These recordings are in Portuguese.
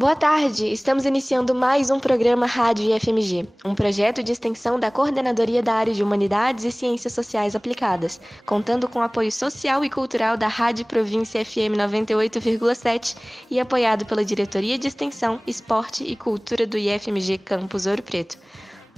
Boa tarde! Estamos iniciando mais um programa Rádio IFMG, um projeto de extensão da Coordenadoria da Área de Humanidades e Ciências Sociais Aplicadas, contando com apoio social e cultural da Rádio Província FM 98,7 e apoiado pela Diretoria de Extensão, Esporte e Cultura do IFMG Campus Ouro Preto.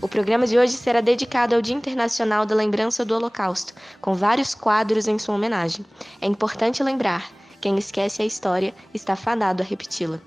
O programa de hoje será dedicado ao Dia Internacional da Lembrança do Holocausto, com vários quadros em sua homenagem. É importante lembrar: quem esquece a história está fadado a repeti-la.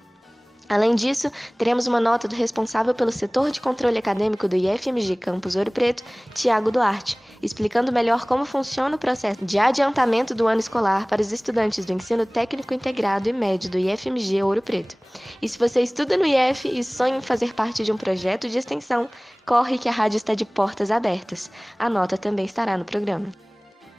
Além disso, teremos uma nota do responsável pelo setor de controle acadêmico do IFMG Campus Ouro Preto, Tiago Duarte, explicando melhor como funciona o processo de adiantamento do ano escolar para os estudantes do ensino técnico integrado e médio do IFMG Ouro Preto. E se você estuda no IF e sonha em fazer parte de um projeto de extensão, corre que a rádio está de portas abertas. A nota também estará no programa.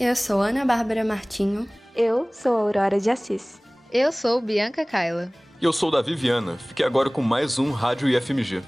Eu sou Ana Bárbara Martinho. Eu sou Aurora de Assis. Eu sou Bianca Kaila. E eu sou Davi Viana. Fique agora com mais um Rádio IFMG.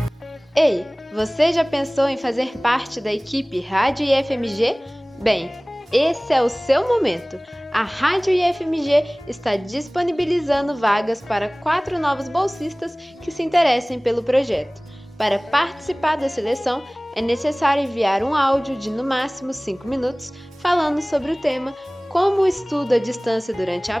Ei, você já pensou em fazer parte da equipe Rádio IFMG? Bem, esse é o seu momento a Rádio IFMG está disponibilizando vagas para quatro novos bolsistas que se interessem pelo projeto. Para participar da seleção, é necessário enviar um áudio de no máximo 5 minutos falando sobre o tema Como o estudo à distância durante a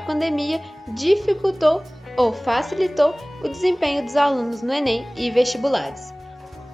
pandemia dificultou ou facilitou o desempenho dos alunos no Enem e vestibulares.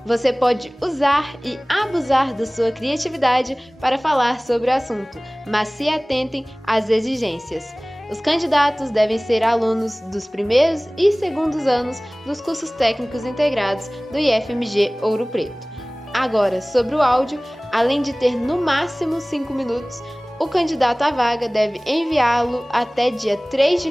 Você pode usar e abusar da sua criatividade para falar sobre o assunto, mas se atentem às exigências. Os candidatos devem ser alunos dos primeiros e segundos anos dos cursos técnicos integrados do IFMG Ouro Preto. Agora, sobre o áudio, além de ter no máximo 5 minutos, o candidato à vaga deve enviá-lo até dia 3 de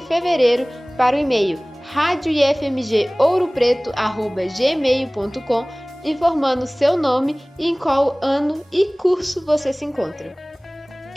fevereiro para o e-mail radioifmgouropreto.gmail.com informando seu nome e em qual ano e curso você se encontra.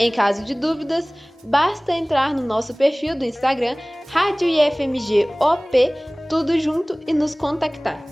Em caso de dúvidas, basta entrar no nosso perfil do Instagram Rádio IFMG OP, tudo junto e nos contactar.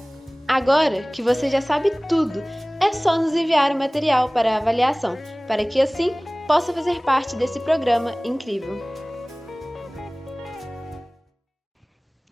Agora que você já sabe tudo, é só nos enviar o material para avaliação, para que assim possa fazer parte desse programa incrível.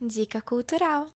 Dica cultural.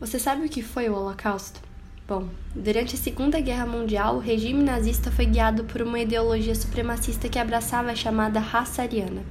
Você sabe o que foi o Holocausto? Bom, durante a Segunda Guerra Mundial, o regime nazista foi guiado por uma ideologia supremacista que abraçava a chamada raça ariana.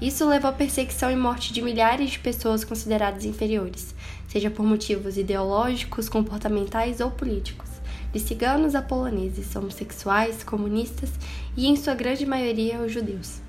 Isso levou à perseguição e morte de milhares de pessoas consideradas inferiores, seja por motivos ideológicos, comportamentais ou políticos, de ciganos a poloneses, homossexuais, comunistas e, em sua grande maioria, os judeus.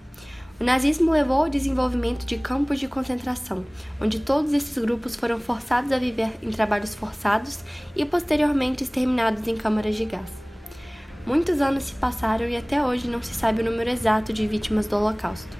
O nazismo levou ao desenvolvimento de campos de concentração, onde todos esses grupos foram forçados a viver em trabalhos forçados e posteriormente exterminados em câmaras de gás. Muitos anos se passaram e até hoje não se sabe o número exato de vítimas do Holocausto.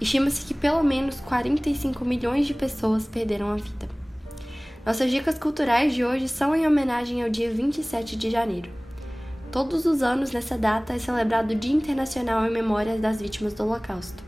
Estima-se que pelo menos 45 milhões de pessoas perderam a vida. Nossas dicas culturais de hoje são em homenagem ao dia 27 de janeiro. Todos os anos, nessa data, é celebrado o Dia Internacional em Memória das Vítimas do Holocausto.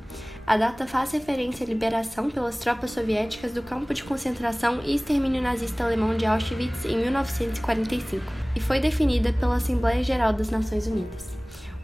A data faz referência à liberação pelas tropas soviéticas do campo de concentração e extermínio nazista alemão de Auschwitz em 1945 e foi definida pela Assembleia Geral das Nações Unidas.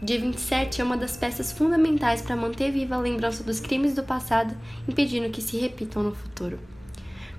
O dia 27 é uma das peças fundamentais para manter viva a lembrança dos crimes do passado, impedindo que se repitam no futuro.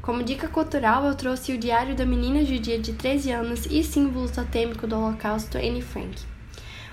Como dica cultural, eu trouxe o Diário da Menina Judia de 13 anos e símbolo totêmico do Holocausto, Anne Frank.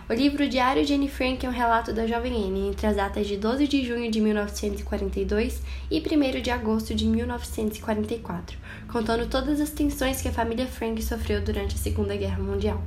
O livro Diário de Anne Frank é um relato da jovem Anne entre as datas de 12 de junho de 1942 e 1 de agosto de 1944, contando todas as tensões que a família Frank sofreu durante a Segunda Guerra Mundial.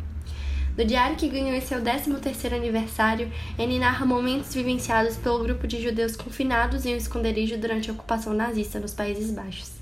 No diário que ganhou seu 13º aniversário, Anne narra momentos vivenciados pelo grupo de judeus confinados em um esconderijo durante a ocupação nazista nos Países Baixos.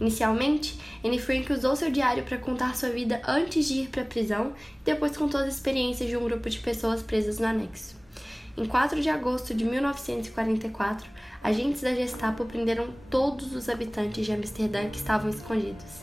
Inicialmente, Anne Frank usou seu diário para contar sua vida antes de ir para a prisão e depois contou as experiências de um grupo de pessoas presas no anexo. Em 4 de agosto de 1944, agentes da Gestapo prenderam todos os habitantes de Amsterdã que estavam escondidos.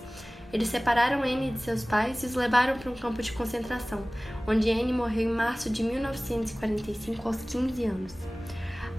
Eles separaram Anne de seus pais e os levaram para um campo de concentração, onde Anne morreu em março de 1945 aos 15 anos.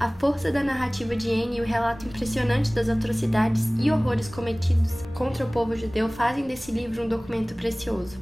A força da narrativa de Anne e o relato impressionante das atrocidades e horrores cometidos contra o povo judeu fazem desse livro um documento precioso.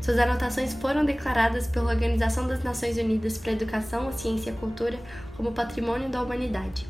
Suas anotações foram declaradas pela Organização das Nações Unidas para a Educação, a Ciência e a Cultura como Patrimônio da Humanidade.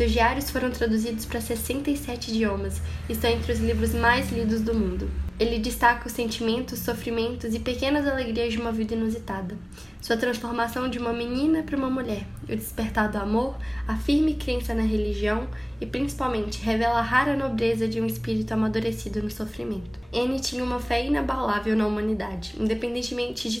Seus diários foram traduzidos para 67 idiomas e estão entre os livros mais lidos do mundo. Ele destaca os sentimentos, sofrimentos e pequenas alegrias de uma vida inusitada. Sua transformação de uma menina para uma mulher, o despertar do amor, a firme crença na religião e, principalmente, revela a rara nobreza de um espírito amadurecido no sofrimento. Anne tinha uma fé inabalável na humanidade, independentemente de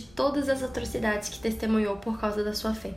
todas as atrocidades que testemunhou por causa da sua fé.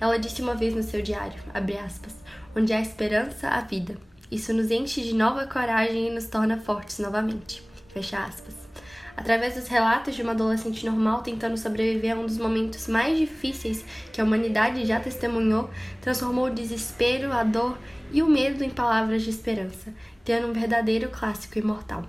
Ela disse uma vez no seu diário, aspas, onde há esperança, há vida. Isso nos enche de nova coragem e nos torna fortes novamente. Fecha aspas. Através dos relatos de uma adolescente normal tentando sobreviver a um dos momentos mais difíceis que a humanidade já testemunhou, transformou o desespero, a dor e o medo em palavras de esperança, criando um verdadeiro clássico imortal.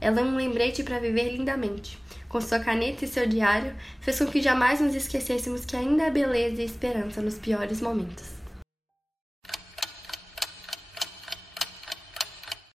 Ela é um lembrete para viver lindamente com sua caneta e seu diário, fez com que jamais nos esquecêssemos que ainda há beleza e esperança nos piores momentos.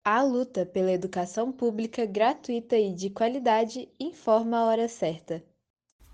A luta pela educação pública gratuita e de qualidade informa a hora certa.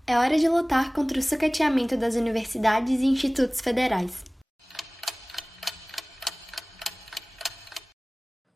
É hora de lutar contra o sucateamento das universidades e institutos federais.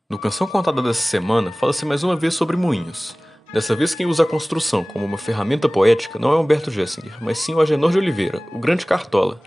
No Canção Contada dessa semana, fala-se mais uma vez sobre moinhos. Dessa vez, quem usa a construção como uma ferramenta poética não é Humberto Gessinger, mas sim o Agenor de Oliveira, o grande Cartola.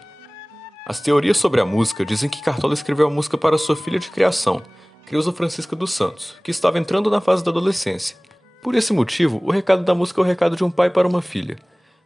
As teorias sobre a música dizem que Cartola escreveu a música para sua filha de criação, Creuza Francisca dos Santos, que estava entrando na fase da adolescência. Por esse motivo, o recado da música é o recado de um pai para uma filha.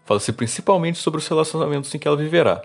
Fala-se principalmente sobre os relacionamentos em que ela viverá,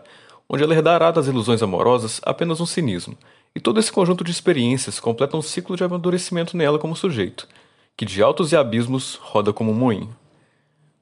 onde ela herdará das ilusões amorosas apenas um cinismo, e todo esse conjunto de experiências completa um ciclo de amadurecimento nela como sujeito, que de altos e abismos roda como um moinho.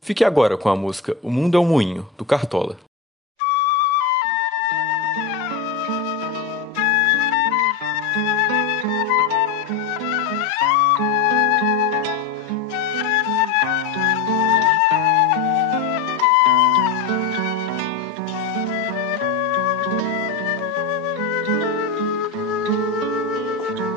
Fique agora com a música O Mundo é um Moinho, do Cartola.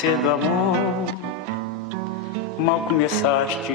Cedo, amor, mal começaste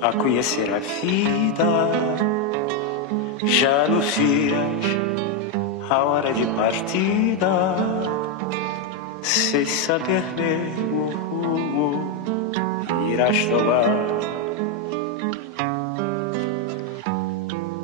a conhecer a vida. Já anuncias a hora de partida, sem saber mesmo rumo irás tomar.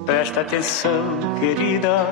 Presta atenção, querida,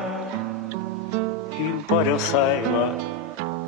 embora eu saiba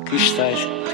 que estás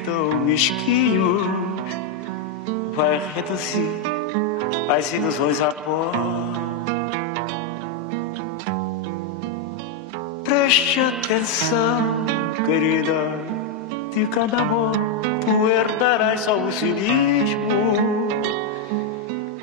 tão mesquinhos vai reduzir as ilusões a pó. Preste atenção, querida, de cada amor tu herdarás só o cinismo.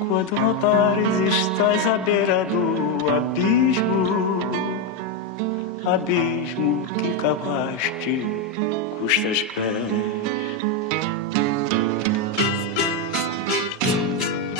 Quando notares estás à beira do abismo, abismo que cavaste custas pés.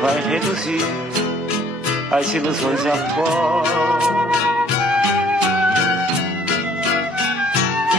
Vai reduzir as ilusões a pó.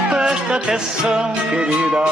Presta atenção, querida,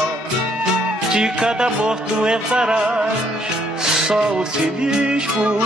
de cada amor tu entrarás só o cinismo.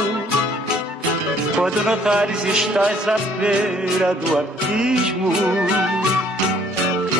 Quando notares estás à beira do abismo,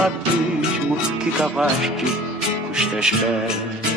abismo que cavaste com os teus pés.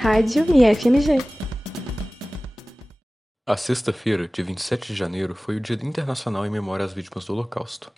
Rádio e FMG. A sexta-feira, dia 27 de janeiro, foi o Dia Internacional em Memória às Vítimas do Holocausto.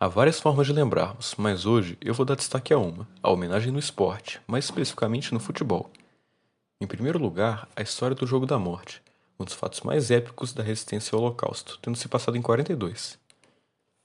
Há várias formas de lembrarmos, mas hoje eu vou dar destaque a uma, a homenagem no esporte, mais especificamente no futebol. Em primeiro lugar, a história do Jogo da Morte, um dos fatos mais épicos da resistência ao Holocausto, tendo se passado em 42.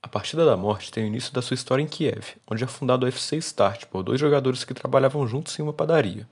A Partida da Morte tem o início da sua história em Kiev, onde é fundado o FC Start por dois jogadores que trabalhavam juntos em uma padaria.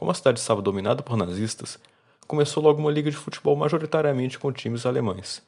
Como a cidade estava dominada por nazistas, começou logo uma liga de futebol majoritariamente com times alemães,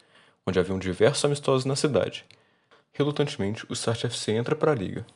onde haviam diversos amistosos na cidade. Relutantemente, o Start FC entra para a liga.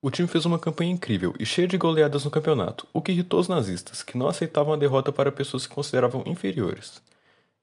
O time fez uma campanha incrível e cheia de goleadas no campeonato, o que irritou os nazistas, que não aceitavam a derrota para pessoas que consideravam inferiores.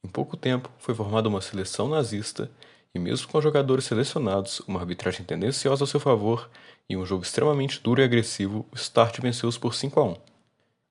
Em pouco tempo, foi formada uma seleção nazista e, mesmo com jogadores selecionados, uma arbitragem tendenciosa a seu favor e um jogo extremamente duro e agressivo, o Start venceu-os por 5 a 1.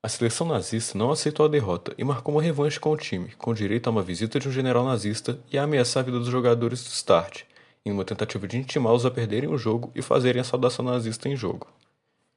A seleção nazista não aceitou a derrota e marcou uma revanche com o time, com direito a uma visita de um general nazista e a ameaçar a vida dos jogadores do Start, em uma tentativa de intimá-los a perderem o jogo e fazerem a saudação nazista em jogo.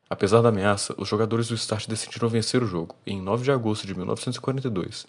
Apesar da ameaça, os jogadores do Start decidiram vencer o jogo, e em 9 de agosto de 1942,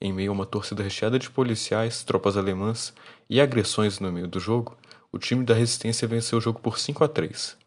em meio a uma torcida recheada de policiais, tropas alemãs e agressões no meio do jogo, o time da resistência venceu o jogo por 5 a 3.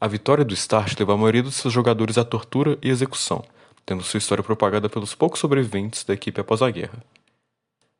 A vitória do Start levou a maioria dos seus jogadores à tortura e execução, tendo sua história propagada pelos poucos sobreviventes da equipe após a guerra.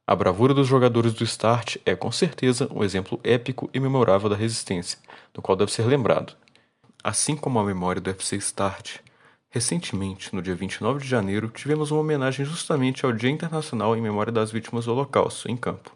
A bravura dos jogadores do Start é, com certeza, um exemplo épico e memorável da resistência, do qual deve ser lembrado. Assim como a memória do FC Start, recentemente, no dia 29 de janeiro, tivemos uma homenagem justamente ao Dia Internacional em Memória das Vítimas do Holocausto, em campo.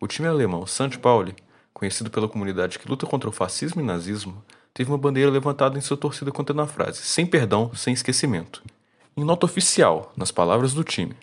O time alemão St. Pauli, conhecido pela comunidade que luta contra o fascismo e nazismo, teve uma bandeira levantada em sua torcida contendo a frase: sem perdão, sem esquecimento. Em nota oficial, nas palavras do time.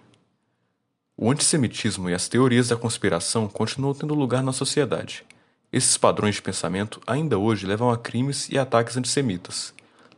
O antissemitismo e as teorias da conspiração continuam tendo lugar na sociedade. Esses padrões de pensamento ainda hoje levam a crimes e ataques antissemitas.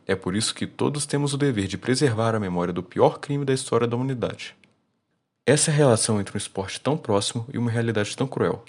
É por isso que todos temos o dever de preservar a memória do pior crime da história da humanidade. Essa é a relação entre um esporte tão próximo e uma realidade tão cruel.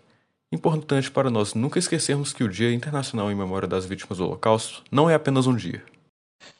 Importante para nós nunca esquecermos que o Dia Internacional em Memória das Vítimas do Holocausto não é apenas um dia.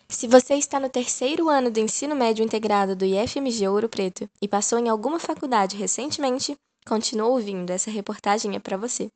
Se você está no terceiro ano do ensino médio integrado do IFMG Ouro Preto e passou em alguma faculdade recentemente, continue ouvindo, essa reportagem é para você.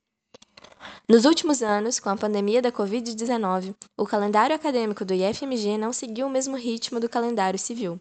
Nos últimos anos, com a pandemia da Covid-19, o calendário acadêmico do IFMG não seguiu o mesmo ritmo do calendário civil.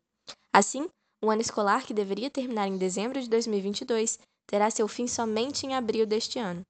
Assim, o ano escolar que deveria terminar em dezembro de 2022 terá seu fim somente em abril deste ano.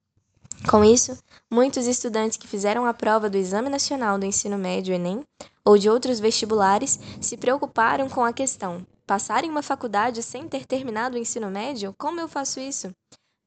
Com isso, muitos estudantes que fizeram a prova do Exame Nacional do Ensino Médio Enem ou de outros vestibulares se preocuparam com a questão: passar em uma faculdade sem ter terminado o ensino médio? Como eu faço isso?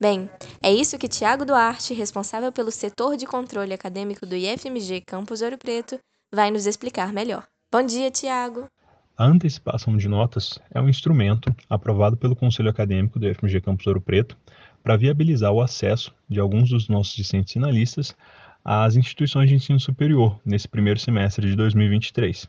Bem, é isso que Tiago Duarte, responsável pelo setor de controle acadêmico do IFMG Campus Ouro Preto, vai nos explicar melhor. Bom dia, Tiago! A antecipação de notas é um instrumento aprovado pelo Conselho Acadêmico do FMG Campus Ouro Preto para viabilizar o acesso de alguns dos nossos discentes finalistas às instituições de ensino superior nesse primeiro semestre de 2023.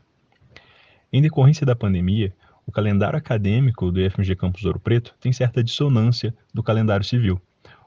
Em decorrência da pandemia, o calendário acadêmico do FMG Campus Ouro Preto tem certa dissonância do calendário civil.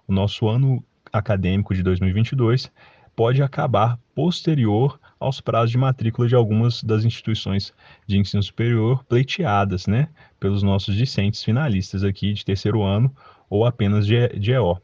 O nosso ano acadêmico de 2022 pode acabar posterior aos prazos de matrícula de algumas das instituições de ensino superior pleiteadas, né, pelos nossos discentes finalistas aqui de terceiro ano ou apenas de, de EO.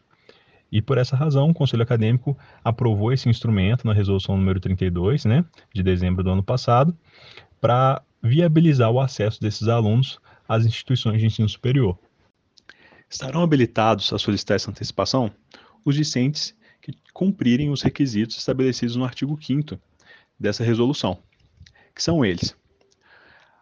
E por essa razão, o Conselho Acadêmico aprovou esse instrumento na resolução número 32, né, de dezembro do ano passado, para viabilizar o acesso desses alunos às instituições de ensino superior. Estarão habilitados a solicitar essa antecipação os discentes que cumprirem os requisitos estabelecidos no artigo 5 dessa resolução, que são eles: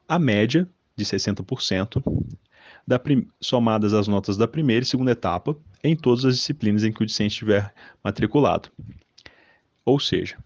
a média de 60%, da somadas as notas da primeira e segunda etapa em todas as disciplinas em que o discente estiver matriculado. Ou seja,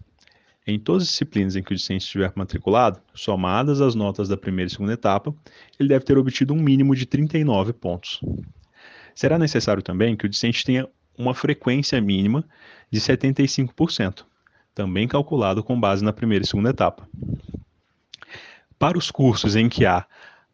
em todas as disciplinas em que o discente estiver matriculado, somadas as notas da primeira e segunda etapa, ele deve ter obtido um mínimo de 39 pontos. Será necessário também que o discente tenha uma frequência mínima de 75%, também calculado com base na primeira e segunda etapa. Para os cursos em que há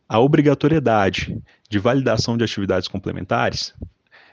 a obrigatoriedade de validação de atividades complementares,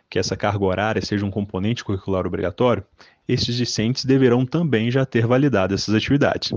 que essa carga horária seja um componente curricular obrigatório, estes discentes deverão também já ter validado essas atividades.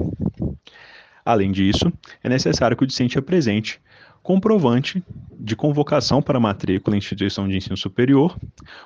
Além disso, é necessário que o discente apresente comprovante de convocação para matrícula em instituição de ensino superior,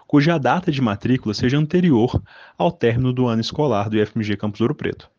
cuja data de matrícula seja anterior ao término do ano escolar do IFMG Campus Ouro Preto.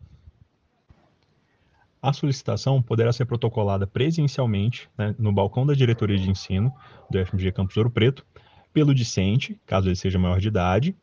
A solicitação poderá ser protocolada presencialmente né, no balcão da diretoria de ensino do IFMG Campus Ouro Preto, pelo discente, caso ele seja maior de idade,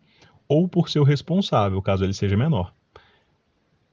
ou por seu responsável, caso ele seja menor.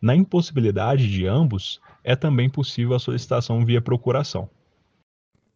Na impossibilidade de ambos, é também possível a solicitação via procuração.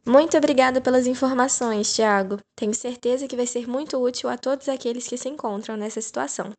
Muito obrigada pelas informações, Tiago. Tenho certeza que vai ser muito útil a todos aqueles que se encontram nessa situação.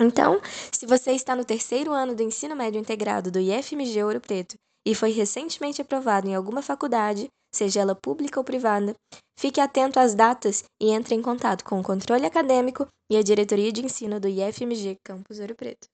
Então, se você está no terceiro ano do ensino médio integrado do IFMG Ouro Preto e foi recentemente aprovado em alguma faculdade, seja ela pública ou privada, fique atento às datas e entre em contato com o controle acadêmico e a diretoria de ensino do IFMG Campus Ouro Preto.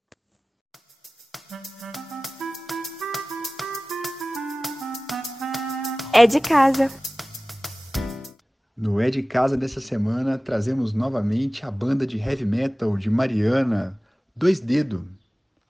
É de casa. No É de Casa dessa semana, trazemos novamente a banda de heavy metal de Mariana, Dois Dedo.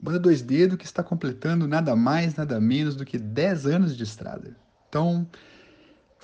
Banda Dois Dedo que está completando nada mais, nada menos do que 10 anos de estrada. Então,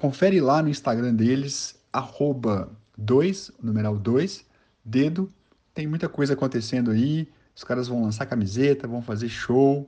confere lá no Instagram deles, arroba 2, numeral 2, dedo. Tem muita coisa acontecendo aí. Os caras vão lançar camiseta, vão fazer show.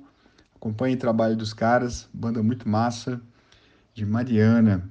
Acompanhe o trabalho dos caras, banda muito massa, de Mariana.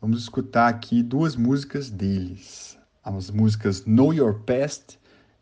Vamos escutar aqui duas músicas deles. As músicas Know Your Past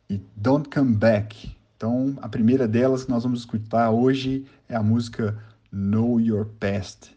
e Don't Come Back. Então, a primeira delas que nós vamos escutar hoje é a música Know Your Past.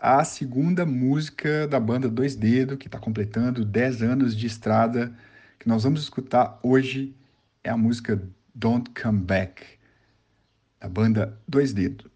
A segunda música da banda Dois Dedos, que está completando 10 anos de estrada, que nós vamos escutar hoje, é a música Don't Come Back, da banda Dois Dedos.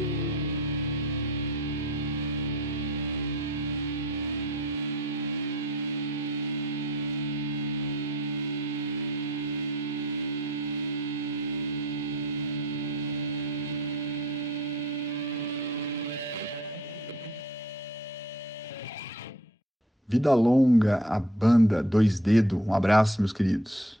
Vida longa a banda Dois Dedo. Um abraço, meus queridos.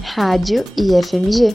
Rádio e FMG.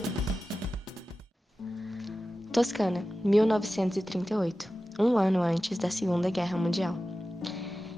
Toscana, 1938, um ano antes da Segunda Guerra Mundial.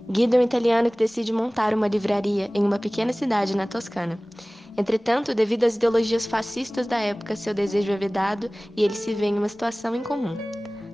Guido é um italiano que decide montar uma livraria em uma pequena cidade na Toscana. Entretanto, devido às ideologias fascistas da época, seu desejo é vedado e ele se vê em uma situação incomum.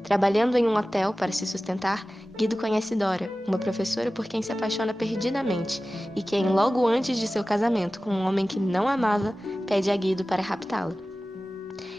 Trabalhando em um hotel para se sustentar, Guido conhece Dora, uma professora por quem se apaixona perdidamente e quem, logo antes de seu casamento com um homem que não amava, pede a Guido para raptá-la.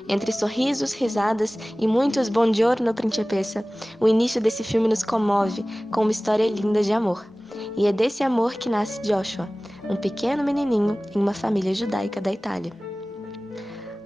Entre sorrisos, risadas e muitos buongiorno principessa, o início desse filme nos comove com uma história linda de amor. E é desse amor que nasce Joshua, um pequeno menininho em uma família judaica da Itália.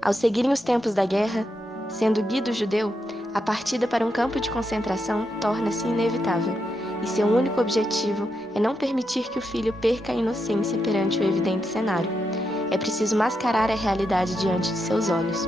Ao seguirem os tempos da guerra, sendo Guido judeu, a partida para um campo de concentração torna-se inevitável, e seu único objetivo é não permitir que o filho perca a inocência perante o evidente cenário. É preciso mascarar a realidade diante de seus olhos.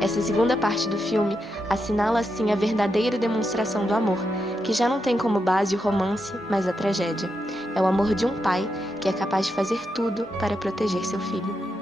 Essa segunda parte do filme assinala assim a verdadeira demonstração do amor, que já não tem como base o romance, mas a tragédia. É o amor de um pai que é capaz de fazer tudo para proteger seu filho.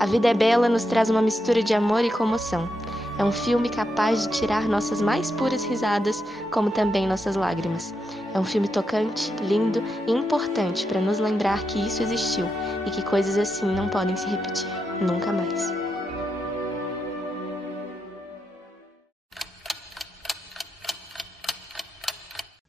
A Vida é Bela nos traz uma mistura de amor e comoção. É um filme capaz de tirar nossas mais puras risadas, como também nossas lágrimas. É um filme tocante, lindo e importante para nos lembrar que isso existiu e que coisas assim não podem se repetir nunca mais.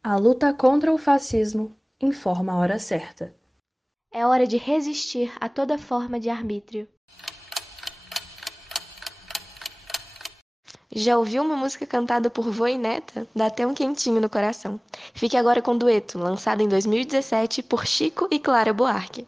A luta contra o fascismo informa a hora certa. É hora de resistir a toda forma de arbítrio. Já ouviu uma música cantada por vô e neta? Dá até um quentinho no coração. Fique agora com o dueto, lançado em 2017 por Chico e Clara Buarque.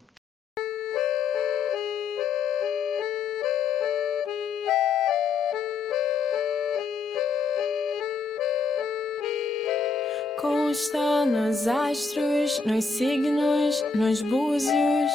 Consta nos astros, nos signos, nos búzios.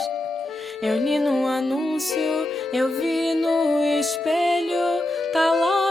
Eu li no anúncio, eu vi no espelho, tá lá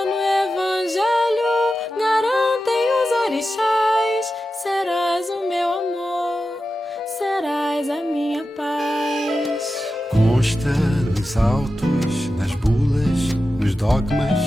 dogmas.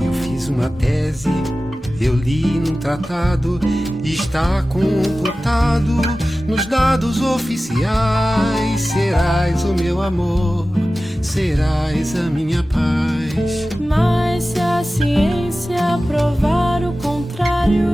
Eu fiz uma tese, eu li num tratado, está computado nos dados oficiais. Serás o meu amor, serás a minha paz. Mas se a ciência provar o contrário,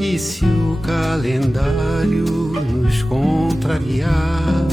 E se o calendário nos contrariar?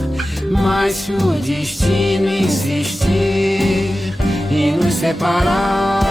Mas se o destino insistir e nos separar?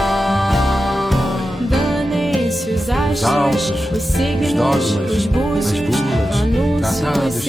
danem-se os astros, os signos, os dogmas, os búzios, bulas, anúncios, tratados,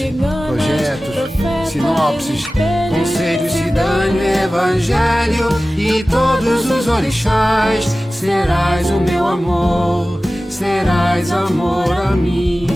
projetos, profetas, sinopses, conselhos, cidânio, evangelho e todos os orixás. Serás o meu amor, serás amor a minha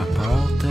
na pauta,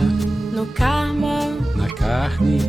no karma, na carne,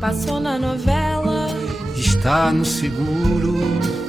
passou na novela, está no seguro.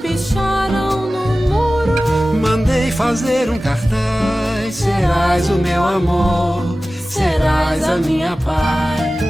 picharam no muro, Mandei fazer um cartaz. Serás o meu amor, serás a minha paz.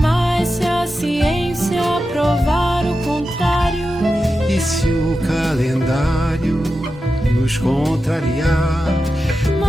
mas se a ciência provar o contrário, E se o calendário nos contrariar?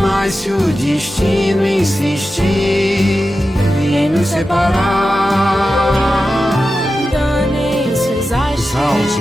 Mas se o destino insistir em nos separar? danem-se os astros,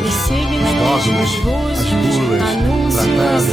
Os signos, os dogmas, as bulas, anúncios, tratados,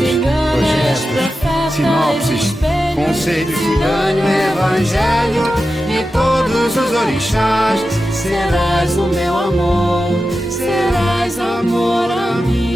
projetos, sinopses, conselhos, cigano, evangelho e todos os orixás. Serás o meu amor, serás amor a minha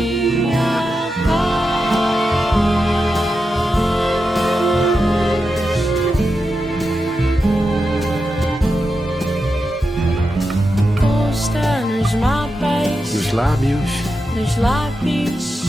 Nos lábios, nos lápis,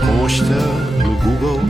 consta no Google,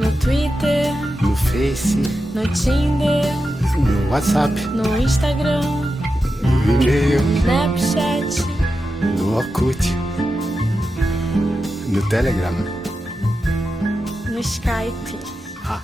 no Twitter, no Face, no Tinder, no WhatsApp, no Instagram, no e-mail, Snapchat, no Orkut, no Telegram, no Skype. Ah.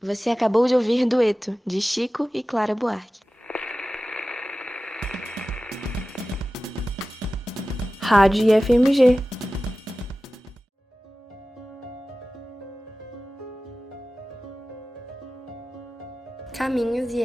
Você acabou de ouvir Dueto, de Chico e Clara Buarque. Rádio IFMG. Caminhos e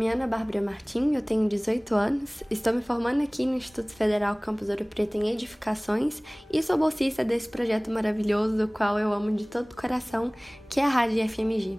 nome é Ana Bárbara Martim, eu tenho 18 anos, estou me formando aqui no Instituto Federal Campus Ouro Preto em Edificações e sou bolsista desse projeto maravilhoso, o qual eu amo de todo o coração, que é a Rádio FMG.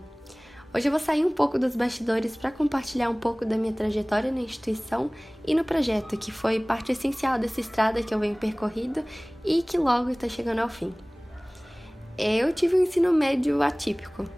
Hoje eu vou sair um pouco dos bastidores para compartilhar um pouco da minha trajetória na instituição e no projeto, que foi parte essencial dessa estrada que eu venho percorrido e que logo está chegando ao fim. Eu tive um ensino médio atípico,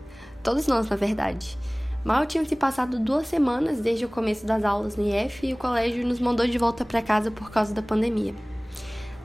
todos nós, na verdade. Mal tinham se passado duas semanas desde o começo das aulas no IF e o colégio nos mandou de volta para casa por causa da pandemia.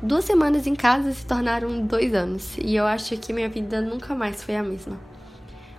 Duas semanas em casa se tornaram dois anos e eu acho que minha vida nunca mais foi a mesma.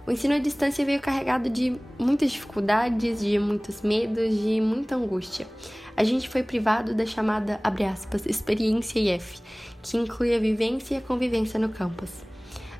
O ensino à distância veio carregado de muitas dificuldades, de muitos medos, de muita angústia. A gente foi privado da chamada, abre aspas, experiência IF, que inclui a vivência e a convivência no campus.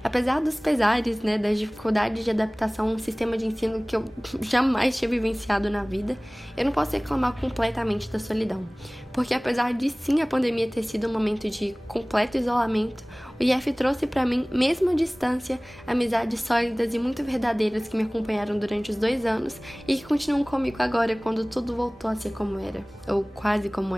Apesar dos pesares, né, das dificuldades de adaptação a um sistema de ensino que eu jamais tinha vivenciado na vida, eu não posso reclamar completamente da solidão. Porque apesar de sim a pandemia ter sido um momento de completo isolamento, o IF trouxe para mim, mesmo à distância, amizades sólidas e muito verdadeiras que me acompanharam durante os dois anos e que continuam comigo agora quando tudo voltou a ser como era, ou quase como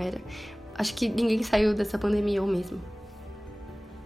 era. Acho que ninguém saiu dessa pandemia eu mesmo.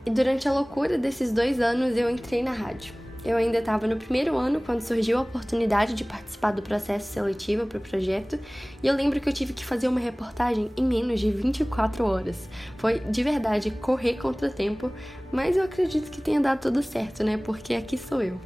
E durante a loucura desses dois anos eu entrei na rádio. Eu ainda estava no primeiro ano quando surgiu a oportunidade de participar do processo seletivo para o projeto, e eu lembro que eu tive que fazer uma reportagem em menos de 24 horas. Foi de verdade correr contra o tempo, mas eu acredito que tenha dado tudo certo, né? Porque aqui sou eu.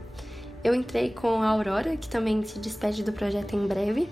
Eu entrei com a Aurora, que também se despede do projeto em breve,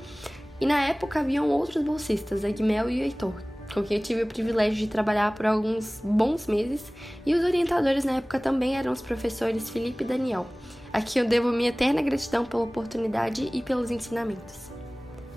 e na época haviam outros bolsistas, a Guimel e o Heitor, com quem eu tive o privilégio de trabalhar por alguns bons meses, e os orientadores na época também eram os professores Felipe e Daniel, a quem eu devo minha eterna gratidão pela oportunidade e pelos ensinamentos.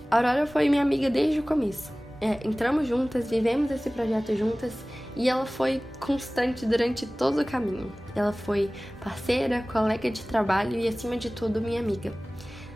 A Aurora foi minha amiga desde o começo. É, entramos juntas, vivemos esse projeto juntas e ela foi constante durante todo o caminho. Ela foi parceira, colega de trabalho e, acima de tudo, minha amiga.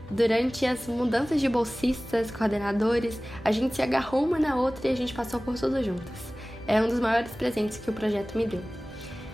Durante as mudanças de bolsistas, coordenadores, a gente se agarrou uma na outra e a gente passou por tudo juntas. É um dos maiores presentes que o projeto me deu.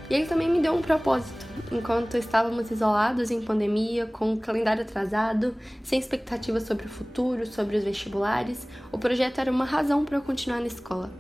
E ele também me deu um propósito. Enquanto estávamos isolados em pandemia, com o calendário atrasado, sem expectativas sobre o futuro, sobre os vestibulares, o projeto era uma razão para eu continuar na escola.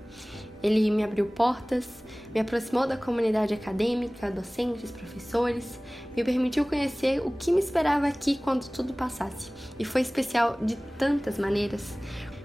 Ele me abriu portas, me aproximou da comunidade acadêmica, docentes, professores, me permitiu conhecer o que me esperava aqui quando tudo passasse. E foi especial de tantas maneiras.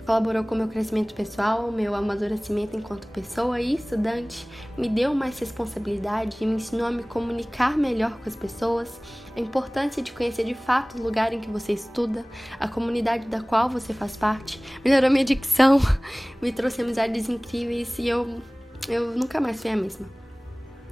Colaborou com meu crescimento pessoal, meu amadurecimento enquanto pessoa e estudante, me deu mais responsabilidade e me ensinou a me comunicar melhor com as pessoas, a importância de conhecer de fato o lugar em que você estuda, a comunidade da qual você faz parte, melhorou minha dicção, me trouxe amizades incríveis e eu, eu nunca mais fui a mesma.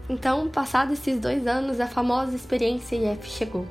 Então, passados esses dois anos, a famosa experiência IF chegou.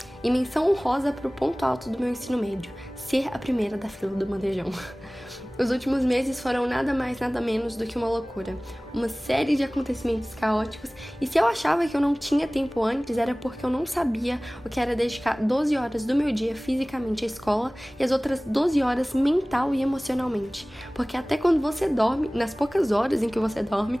E menção honrosa para o ponto alto do meu ensino médio, ser a primeira da fila do bandejão. Os últimos meses foram nada mais, nada menos do que uma loucura. Uma série de acontecimentos caóticos, e se eu achava que eu não tinha tempo antes, era porque eu não sabia o que era dedicar 12 horas do meu dia fisicamente à escola e as outras 12 horas mental e emocionalmente. Porque até quando você dorme, nas poucas horas em que você dorme,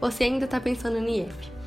você ainda está pensando no IF.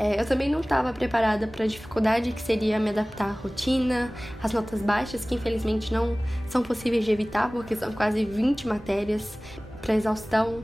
É, eu também não estava preparada para a dificuldade que seria me adaptar à rotina, às notas baixas, que infelizmente não são possíveis de evitar, porque são quase 20 matérias para exaustão.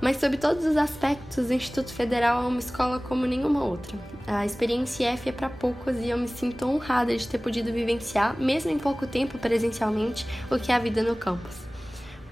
Mas, sob todos os aspectos, o Instituto Federal é uma escola como nenhuma outra. A experiência F é para poucos e eu me sinto honrada de ter podido vivenciar, mesmo em pouco tempo presencialmente, o que é a vida no campus.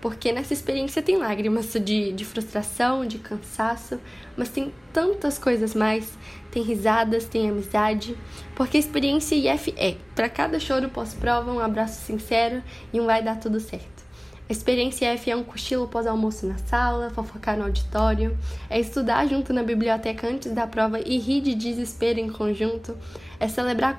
Porque nessa experiência tem lágrimas de, de frustração, de cansaço, mas tem tantas coisas mais. Tem risadas, tem amizade, porque a experiência IF é, para cada choro pós-prova, um abraço sincero e um vai dar tudo certo. A experiência IF é um cochilo pós-almoço na sala, fofocar no auditório, é estudar junto na biblioteca antes da prova e rir de desespero em conjunto, é celebrar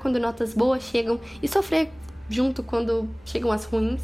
quando notas boas chegam e sofrer junto quando chegam as ruins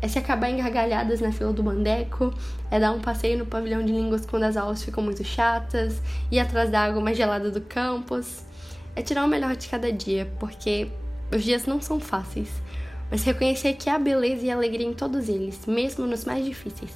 é se acabar em gargalhadas na fila do bandeco, é dar um passeio no pavilhão de línguas quando as aulas ficam muito chatas, ir atrás da água mais gelada do campus. É tirar o melhor de cada dia, porque os dias não são fáceis, mas reconhecer que há beleza e alegria em todos eles, mesmo nos mais difíceis.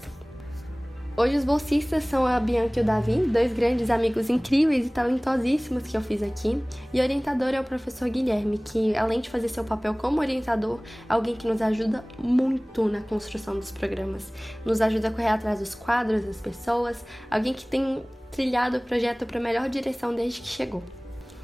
Hoje os bolsistas são a Bianca e o Davi, dois grandes amigos incríveis e talentosíssimos que eu fiz aqui, e o orientador é o professor Guilherme, que além de fazer seu papel como orientador, é alguém que nos ajuda muito na construção dos programas, nos ajuda a correr atrás dos quadros, das pessoas, alguém que tem trilhado o projeto para a melhor direção desde que chegou.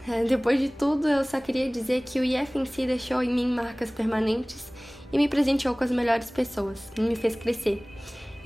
É, depois de tudo, eu só queria dizer que o IF em si deixou em mim marcas permanentes e me presenteou com as melhores pessoas, me fez crescer.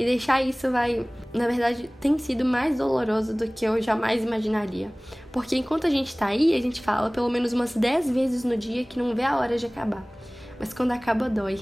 E deixar isso vai, na verdade, tem sido mais doloroso do que eu jamais imaginaria. Porque enquanto a gente tá aí, a gente fala pelo menos umas 10 vezes no dia que não vê a hora de acabar. Mas quando acaba, dói.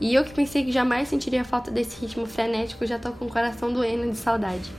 E eu que pensei que jamais sentiria falta desse ritmo frenético, já tô com o coração doendo de saudade.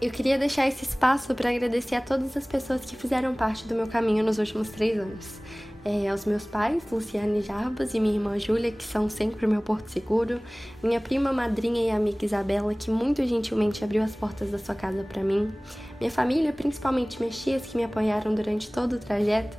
Eu queria deixar esse espaço para agradecer a todas as pessoas que fizeram parte do meu caminho nos últimos três anos é, aos meus pais, Luciane Jarbas e minha irmã Júlia, que são sempre meu porto seguro, minha prima, madrinha e amiga Isabela, que muito gentilmente abriu as portas da sua casa para mim, minha família, principalmente tias, que me apoiaram durante todo o trajeto,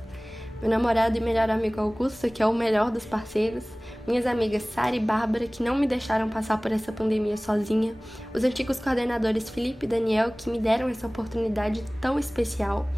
meu namorado e melhor amigo Augusto, que é o melhor dos parceiros, minhas amigas Sara e Bárbara, que não me deixaram passar por essa pandemia sozinha, os antigos coordenadores Felipe e Daniel, que me deram essa oportunidade tão especial,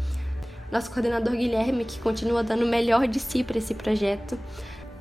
nosso coordenador Guilherme, que continua dando o melhor de si para esse projeto,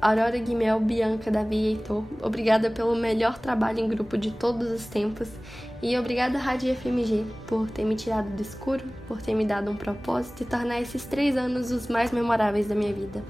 Aurora Guimel, Bianca, Davi e Heitor, obrigada pelo melhor trabalho em grupo de todos os tempos e obrigada Rádio FMG por ter me tirado do escuro, por ter me dado um propósito e tornar esses três anos os mais memoráveis da minha vida.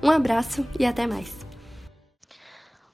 Um abraço e até mais.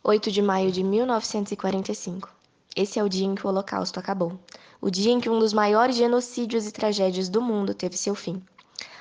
8 de maio de 1945. Esse é o dia em que o Holocausto acabou. O dia em que um dos maiores genocídios e tragédias do mundo teve seu fim.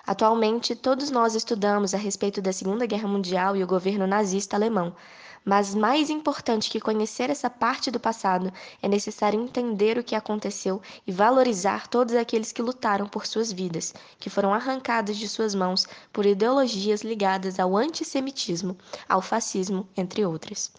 Atualmente, todos nós estudamos a respeito da Segunda Guerra Mundial e o governo nazista alemão. Mas mais importante que conhecer essa parte do passado, é necessário entender o que aconteceu e valorizar todos aqueles que lutaram por suas vidas, que foram arrancados de suas mãos por ideologias ligadas ao antissemitismo, ao fascismo, entre outras.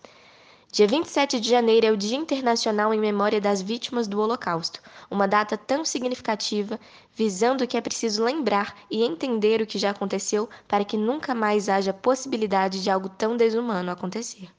Dia 27 de janeiro é o Dia Internacional em Memória das Vítimas do Holocausto, uma data tão significativa, visando que é preciso lembrar e entender o que já aconteceu para que nunca mais haja possibilidade de algo tão desumano acontecer.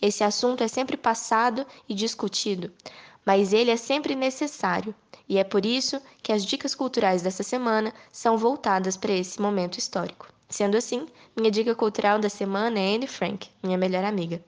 Esse assunto é sempre passado e discutido, mas ele é sempre necessário, e é por isso que as dicas culturais dessa semana são voltadas para esse momento histórico. Sendo assim, minha dica cultural da semana é Anne Frank, minha melhor amiga.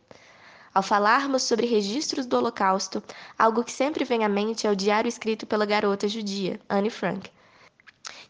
Ao falarmos sobre registros do Holocausto, algo que sempre vem à mente é o diário escrito pela garota judia, Anne Frank,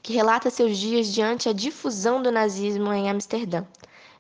que relata seus dias diante a difusão do nazismo em Amsterdã.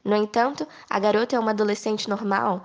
No entanto, a garota é uma adolescente normal,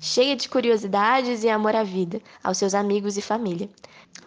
cheia de curiosidades e amor à vida, aos seus amigos e família.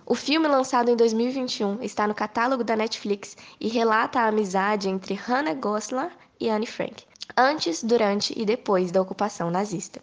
O filme, lançado em 2021, está no catálogo da Netflix e relata a amizade entre Hannah Goslar e Anne Frank, antes, durante e depois da ocupação nazista.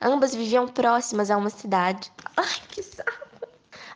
Ambas viviam próximas a uma cidade. Ai, que saco!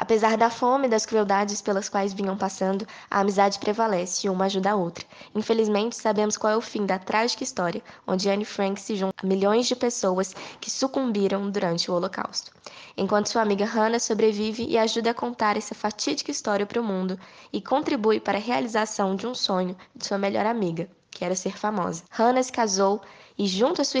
Apesar da fome e das crueldades pelas quais vinham passando, a amizade prevalece e uma ajuda a outra. Infelizmente, sabemos qual é o fim da trágica história, onde Anne Frank se junta a milhões de pessoas que sucumbiram durante o Holocausto. Enquanto sua amiga Hannah sobrevive e ajuda a contar essa fatídica história para o mundo e contribui para a realização de um sonho de sua melhor amiga, que era ser famosa. Hannah se casou e, junto à sua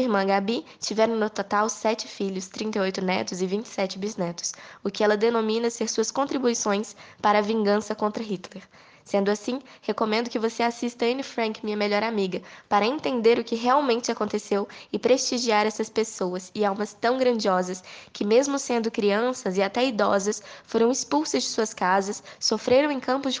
irmã Gabi, tiveram no total sete filhos, 38 netos e 27 bisnetos, o que ela denomina ser suas contribuições para a vingança contra Hitler. Sendo assim, recomendo que você assista Anne Frank, minha melhor amiga, para entender o que realmente aconteceu e prestigiar essas pessoas e almas tão grandiosas que, mesmo sendo crianças e até idosas, foram expulsas de suas casas, sofreram em campos de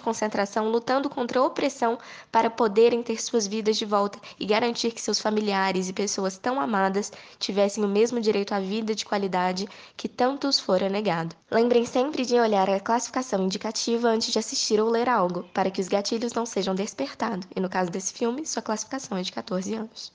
concentração lutando contra a opressão para poderem ter suas vidas de volta e garantir que seus familiares e pessoas tão amadas tivessem o mesmo direito à vida de qualidade que tantos fora negado. Lembrem sempre de olhar a classificação indicativa antes de assistir ou ler algo para que os gatilhos não sejam despertados, e no caso desse filme, sua classificação é de 14 anos.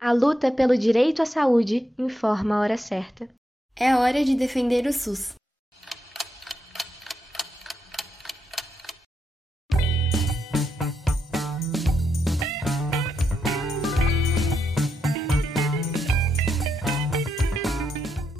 A luta pelo direito à saúde informa a hora certa. É hora de defender o SUS.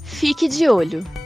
Fique de olho.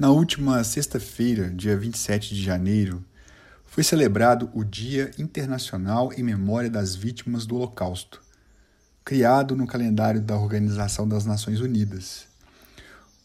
Na última sexta-feira, dia 27 de janeiro, foi celebrado o Dia Internacional em Memória das Vítimas do Holocausto, criado no calendário da Organização das Nações Unidas.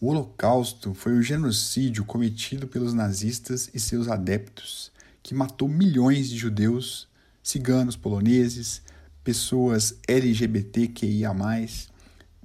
O Holocausto foi o genocídio cometido pelos nazistas e seus adeptos, que matou milhões de judeus, ciganos, poloneses, pessoas LGBTQIA,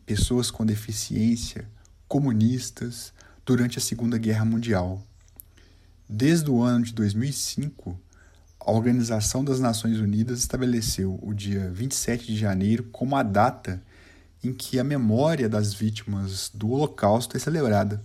pessoas com deficiência, comunistas, durante a Segunda Guerra Mundial. Desde o ano de 2005, a Organização das Nações Unidas estabeleceu o dia 27 de janeiro como a data em que a memória das vítimas do Holocausto é celebrada,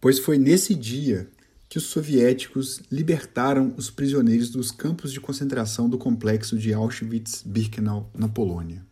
pois foi nesse dia que os soviéticos libertaram os prisioneiros dos campos de concentração do complexo de Auschwitz-Birkenau, na Polônia.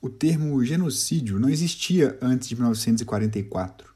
O termo genocídio não existia antes de 1944.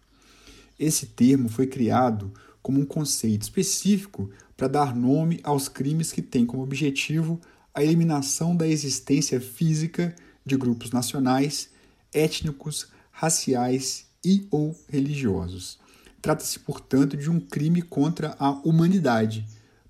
Esse termo foi criado como um conceito específico para dar nome aos crimes que têm como objetivo a eliminação da existência física de grupos nacionais, étnicos, raciais e ou religiosos. Trata-se, portanto, de um crime contra a humanidade,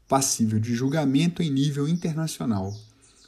passível de julgamento em nível internacional.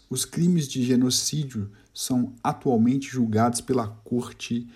Os crimes de genocídio são atualmente julgados pela Corte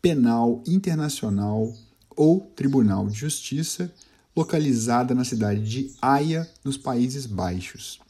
Penal Internacional ou Tribunal de Justiça, localizada na cidade de Haia, nos Países Baixos.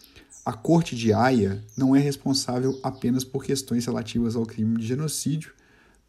A Corte de Haia não é responsável apenas por questões relativas ao crime de genocídio,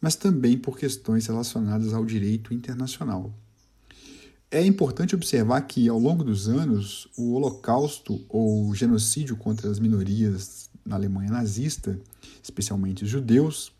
mas também por questões relacionadas ao direito internacional. É importante observar que, ao longo dos anos, o Holocausto ou genocídio contra as minorias na Alemanha nazista, especialmente os judeus,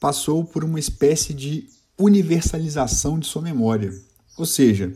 passou por uma espécie de universalização de sua memória. Ou seja,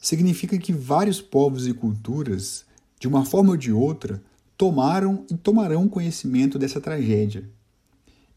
significa que vários povos e culturas, de uma forma ou de outra, tomaram e tomarão conhecimento dessa tragédia.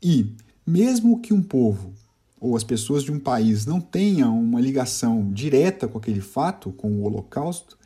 E, mesmo que um povo ou as pessoas de um país não tenham uma ligação direta com aquele fato, com o Holocausto,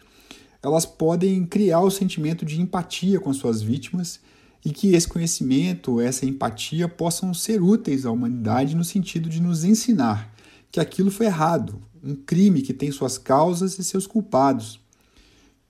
elas podem criar o sentimento de empatia com as suas vítimas e que esse conhecimento, essa empatia possam ser úteis à humanidade no sentido de nos ensinar que aquilo foi errado, um crime que tem suas causas e seus culpados.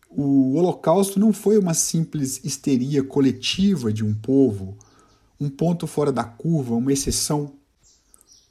O Holocausto não foi uma simples histeria coletiva de um povo, um ponto fora da curva, uma exceção.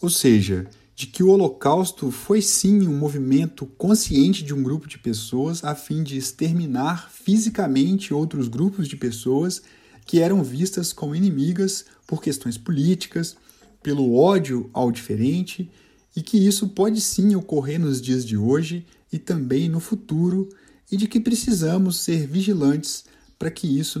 Ou seja, de que o Holocausto foi sim um movimento consciente de um grupo de pessoas a fim de exterminar fisicamente outros grupos de pessoas que eram vistas como inimigas por questões políticas, pelo ódio ao diferente, e que isso pode sim ocorrer nos dias de hoje e também no futuro, e de que precisamos ser vigilantes para que isso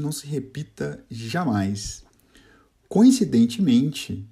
não se repita jamais. Coincidentemente,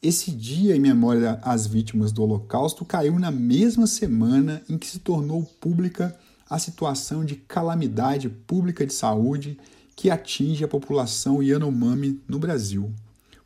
esse dia em memória às vítimas do Holocausto caiu na mesma semana em que se tornou pública a situação de calamidade pública de saúde que atinge a população Yanomami no Brasil,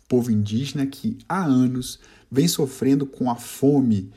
povo indígena que há anos vem sofrendo com a fome,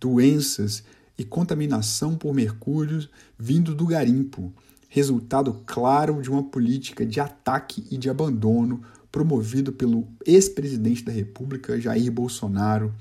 doenças e contaminação por mercúrio vindo do garimpo, resultado claro de uma política de ataque e de abandono promovido pelo ex-presidente da República Jair Bolsonaro,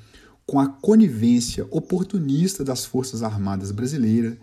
com a conivência oportunista das Forças Armadas brasileiras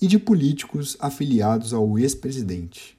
e de políticos afiliados ao ex-presidente.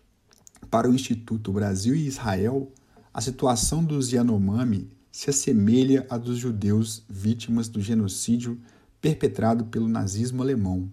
Para o Instituto Brasil e Israel, a situação dos Yanomami se assemelha à dos judeus vítimas do genocídio perpetrado pelo nazismo alemão.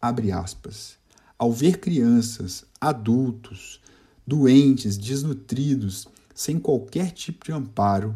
Abre aspas. Ao ver crianças, adultos, doentes, desnutridos, sem qualquer tipo de amparo,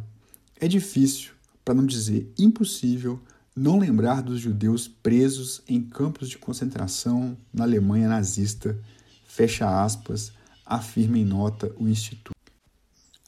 é difícil, para não dizer impossível, não lembrar dos judeus presos em campos de concentração na Alemanha nazista, fecha aspas, afirma em nota o Instituto.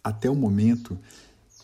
Até o momento,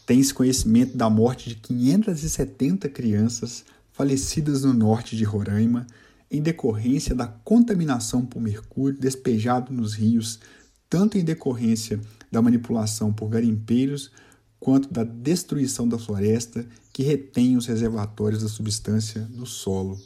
tem-se conhecimento da morte de 570 crianças falecidas no norte de Roraima em decorrência da contaminação por mercúrio despejado nos rios, tanto em decorrência da manipulação por garimpeiros quanto da destruição da floresta que retém os reservatórios da substância no solo.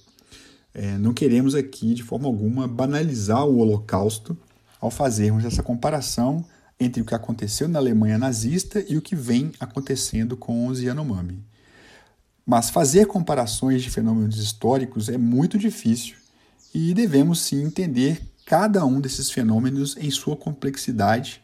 É, não queremos aqui, de forma alguma, banalizar o Holocausto ao fazermos essa comparação entre o que aconteceu na Alemanha nazista e o que vem acontecendo com os Yanomami. Mas fazer comparações de fenômenos históricos é muito difícil e devemos sim entender cada um desses fenômenos em sua complexidade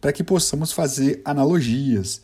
para que possamos fazer analogias,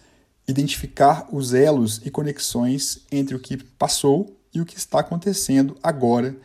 identificar os elos e conexões entre o que passou e o que está acontecendo agora,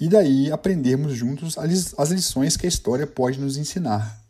e daí aprendermos juntos as lições que a história pode nos ensinar.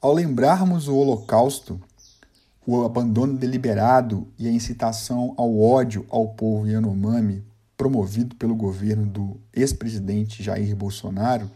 Ao lembrarmos o Holocausto, o abandono deliberado e a incitação ao ódio ao povo Yanomami, promovido pelo governo do ex-presidente Jair Bolsonaro,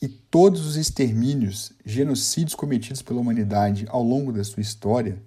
e todos os extermínios, genocídios cometidos pela humanidade ao longo da sua história,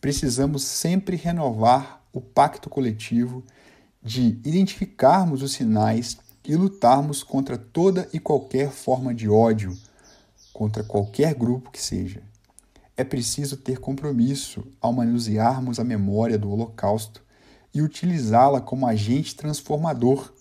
precisamos sempre renovar o pacto coletivo de identificarmos os sinais e lutarmos contra toda e qualquer forma de ódio, contra qualquer grupo que seja é preciso ter compromisso ao manusearmos a memória do Holocausto e utilizá-la como agente transformador,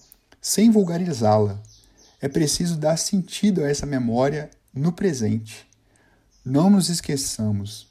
sem vulgarizá-la. É preciso dar sentido a essa memória no presente. Não nos esqueçamos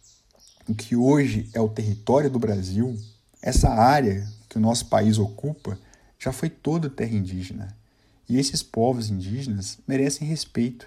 o que hoje é o território do Brasil, essa área que o nosso país ocupa, já foi toda terra indígena. E esses povos indígenas merecem respeito,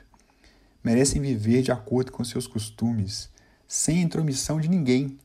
merecem viver de acordo com seus costumes, sem intromissão de ninguém,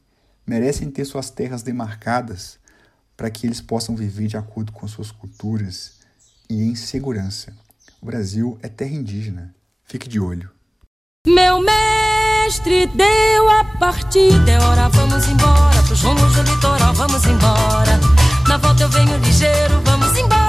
merecem ter suas terras demarcadas para que eles possam viver de acordo com suas culturas e em segurança. O Brasil é terra indígena. Fique de olho. Meu mestre deu a partida, é hora, vamos embora, pros rumos do litoral, vamos embora. Na volta eu venho ligeiro, vamos embora.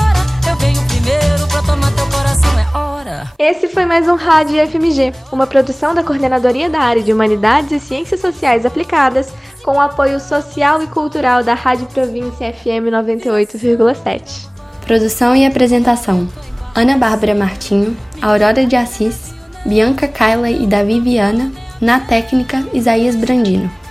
Primeiro pra tomar teu coração, é hora. Esse foi mais um Rádio FMG, uma produção da Coordenadoria da Área de Humanidades e Ciências Sociais Aplicadas, com o apoio social e cultural da Rádio Província FM 98,7. Produção e apresentação: Ana Bárbara Martinho, Aurora de Assis, Bianca Kyla e Davi Viana, na técnica Isaías Brandino.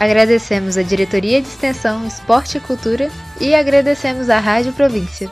Agradecemos a Diretoria de Extensão, Esporte e Cultura e agradecemos à Rádio Província.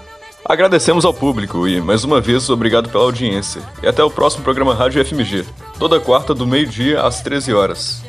Agradecemos ao público e, mais uma vez, obrigado pela audiência. E até o próximo programa Rádio FMG, toda quarta do meio-dia às 13 horas.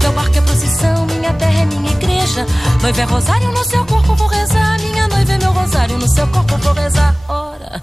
Meu barco é procissão, minha terra é minha igreja. Noiva é rosário no seu corpo, vou rezar. Minha noiva é meu rosário, no seu corpo vou rezar. Ora.